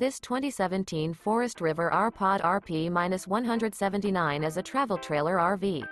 This 2017 Forest River R-Pod RP-179 is a travel trailer RV.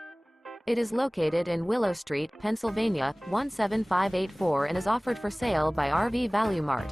It is located in Willow Street, Pennsylvania, 17584 and is offered for sale by RV Value Mart.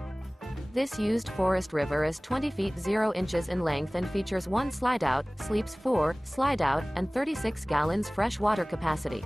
This used Forest River is 20 feet 0 inches in length and features one slide-out, sleeps 4, slide-out, and 36 gallons fresh water capacity.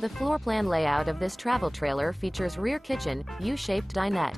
The floor plan layout of this travel trailer features rear kitchen, U-shaped dinette.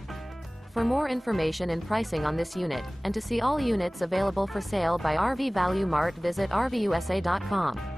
For more information and pricing on this unit, and to see all units available for sale by RV Value Mart visit RVUSA.com.